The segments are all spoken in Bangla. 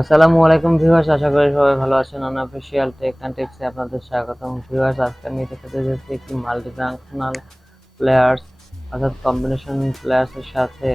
আসসালামু আলাইকুম ভিউয়ার্স, আশা করি সবাই ভালো আছেন। অনঅফিসিয়াল টেক অ্যান্ড টিপসে আপনাদের স্বাগতম। ভিউয়ার্স, আজকে আমি দেখাতে যাচ্ছি একটি মাল্টি ফাংশনাল প্লেয়ার্স অর্থাৎ কম্বিনেশন প্লেয়ার্সের সাথে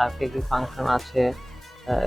আর কি কি ফাংশন আছে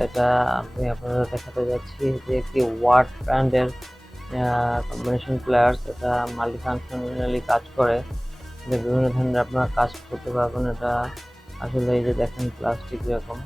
এটা আমি আপনাদের দেখাতে যাচ্ছি যে একটি ওয়ার্ড ব্র্যান্ডের কম্বিনেশন প্লেয়ার্স এটা মাল্টি ফাংশনালি কাজ করে। যে বিভিন্ন ধরনের আপনারা কাজ করতে পারবেন, এটা আসলে এই যে দেখেন প্লাস্টিক যেরকম।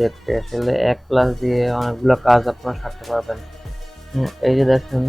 দেখতে। আসলে এক প্লাস দিয়ে অনেকগুলো কাজ আপনারা সারতে পারবেন। এই যে দেখেন,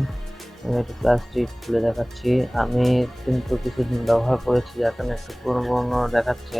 আমি একটু প্লাস্টিক খুলে দেখাচ্ছি। আমি কিন্তু কিছুদিন ব্যবহার করেছি কারণে একটু পুরনো পুরনো দেখাচ্ছে।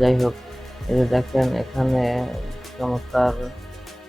যাই হোক, এই যে দেখেন, এখানে চমৎকার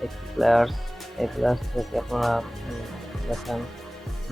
একটি প্লেয়ার্স এই প্লেয়ার্স থেকে আপনারা দেখেন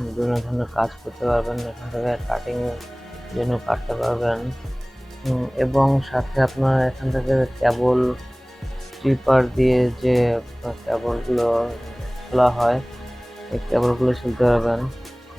বিভিন্ন ধরনের কাজ করতে পারবেন। এখান থেকে কাটিং জন্য কাটতে পারবেন। এবং সাথে আপনারা এখান থেকে কেবল স্ট্রিপার দিয়ে যে কেবলগুলো খোলা হয়, এই কেবলগুলো শুনতে পারবেন।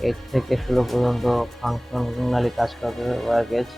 এইট থেকে ষোলো পর্যন্ত ফাংশনালি কাজ করবে ওয়ার গেজ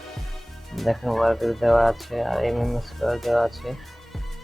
দেখেন ওয়ার গেজ দেওয়া আছে আর এম এম স্কোয়ার দেওয়া আছে।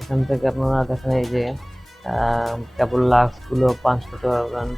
এখান থেকে আপনারা দেখেন এই যে কেবল লাক্সগুলো পাঞ্চ করতে পারবেন।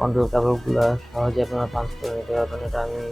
কন্ট্রোল কেবলগুলো সহজে আপনারা পাঞ্চ করে নিতে পারবেন। এটা আমি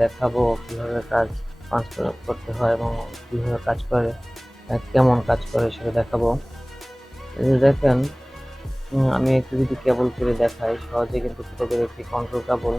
দেখাবো কীভাবে কাজ পাঞ্চ করতে হয় এবং কীভাবে কাজ করে। কেমন কাজ করে সেটা দেখাবো। দেখেন আমি একটু যদি কেবল করে দেখাই, সহজে কিন্তু ছোটো করে একটি কন্ট্রোল কেবল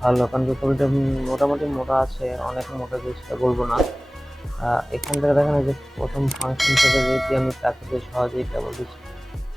ভালো কন্ট্রোল কেবলটা মোটামুটি মোটা আছে, অনেক মোটা যে সেটা বলব না। এখান থেকে দেখেন যে প্রথম ফাংশন থেকে যদি আমি কাছে সহজেই কেবলটি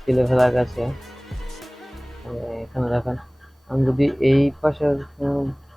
ছিলে ফেলা গেছে এখানে দেখেন, আমি যদি এই পাশে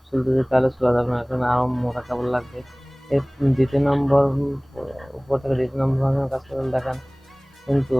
চলতে তাহলে চলে যাবে না এখানে আরও মোটা কেবল লাগবে। এর দ্বিতীয় নম্বর উপর থেকে দ্বিতীয় নম্বর ভাঙার কাজ করে দেখেন। কিন্তু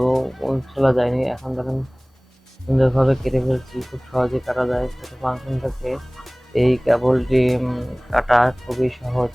চলা যায়নি। এখন দেখেন সুন্দরভাবে কেটে ফেলছি। খুব সহজে কাটা যায়। ছোটো ফাংশন থেকে এই কেবলটি কাটা খুবই সহজ।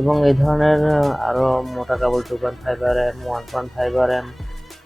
এবং এই ধরনের আহ, আরও মোটা cable two point five R M one point five R M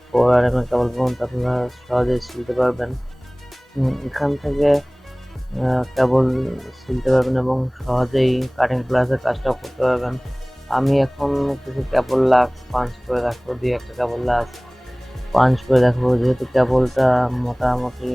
four R M এর কেবল পর্যন্ত আপনারা সহজে সিলতে পারবেন। এখান থেকে কেবল সিলতে পারবেন এবং সহজেই কাটিং প্লাসের কাজটাও করতে পারবেন। আমি এখন কিছু কেবল লাক্স পাঞ্চ করে রাখব দুই একটা কেবল লাক্স পাঞ্চ করে রাখব যেহেতু কেবলটা মোটামুটি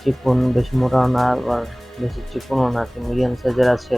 চিকন, বেশি মোটাও না, আবার বেশি চিকনও না মিডিয়াম সাইজের আছে।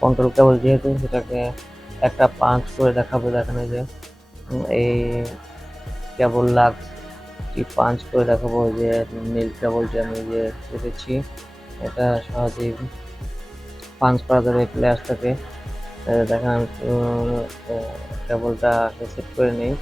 কন্ট্রোল কেবল যেহেতু, সেটাকে একটা পাঞ্চ করে দেখাবো, দেখানো যে এই কেবল লাক্স পাঞ্চ করে দেখাবো যে নীল কেবলটি আমি যে রেখেছি এটা সহজেই পাঞ্চ করা যাবে প্লেয়ারটাকে দেখেন আমি কেবলটা সেট করে নিই।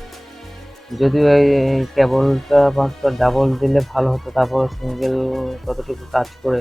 যদিও এই কেবলটা পাঁচ ডাবল দিলে ভালো হতো তারপর সিঙ্গেল কতটুকু কাজ করে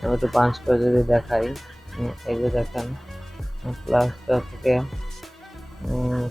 আমি একটু পাঞ্চ করে যদি দেখাই যে দেখেন প্লাসটা থেকে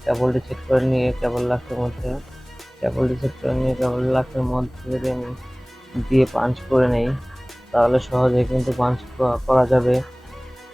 কেবলটি সেট করে নিয়ে কেবল লাক্সের মধ্যে কেবলটি সেট করে নিয়ে কেবল লাখের মধ্যে যদি আমি দিয়ে পাঞ্চ করে নেই, তাহলে সহজে কিন্তু পাঞ্চ করা যাবে।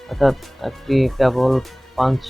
অর্থাৎ একটি কেবল পাঞ্চ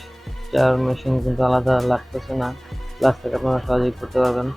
চার মেশিন কিন্তু আলাদা লাগতেছে না। প্লাস থেকে আপনারা সহজেই করতে পারবেন।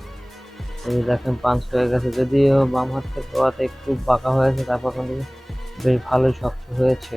এই দেখেন পাঞ্চ হয়ে গেছে। যদিও বাম হাত থেকে একটু বাঁকা হয়েছে, তারপর কিন্তু বেশ ভালোই শক্ত হয়েছে।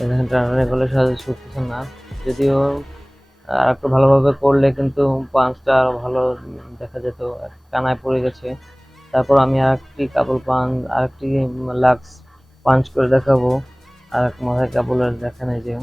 এই দেখেন টানাটানি করলে সহজে ছুটতেছে না। যদিও আর একটু ভালোভাবে করলে কিন্তু পাঞ্চটা আরও ভালো দেখা যেত, কানায় পড়ে গেছে। তারপর আমি আরেকটি কাবল পান, আরেকটি লাক্স পাঞ্চ করে দেখাবো। আর এক মাথায় কেবলের দেখেন এই যে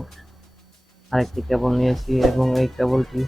আরেকটি কেবল নিয়েছি এবং এই কেবলটি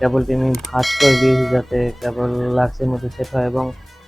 কেবলটি আমি ভাঁজ করে দিয়েছি যাতে কেবল লাক্সের মধ্যে সেট হয় এবং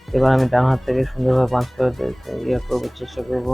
এবার আমি ডান হাত থেকে সুন্দরভাবে পাঞ্চ করে ইয়ে করব, চেষ্টা করব।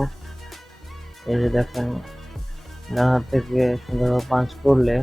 এই যে দেখেন, ডান হাত থেকে সুন্দরভাবে পাঞ্চ করলে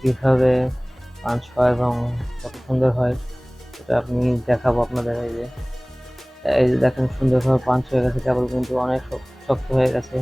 কীভাবে পাঞ্চ হয় এবং কত সুন্দর হয়, সেটা আপনি দেখাবো আপনাদের এই যে। এই যে দেখেন, সুন্দরভাবে পাঞ্চ হয়ে গেছে কেবল কিন্তু অনেক শক্ত হয়ে গেছে।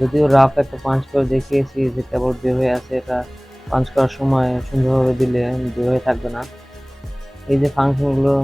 যদিও রাফ একটা পাঞ্চ করে দেখিয়েছি যে কেবল বের হয়ে আছে, এটা পাঞ্চ করার সময় সুন্দরভাবে দিলে বের হয়ে থাকবে না। এই যে ফাংশনগুলো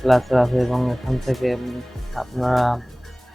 ক্লাসে আছে এবং এখান থেকে আপনারা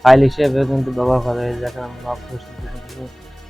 ফাইল হিসেবে কিন্তু ব্যবহার করে দেখেন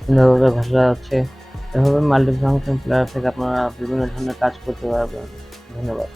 সুন্দরভাবে ভাষা যাচ্ছে। এভাবে মাল্টি ফাংশন থেকে আপনারা বিভিন্ন ধরনের কাজ করতে পারবেন। ধন্যবাদ।